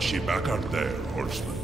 Your back out there, horseman.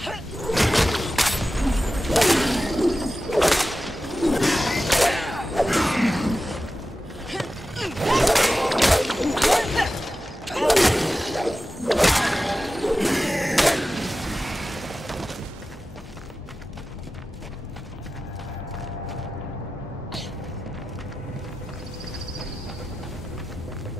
Huh?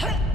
Ugh!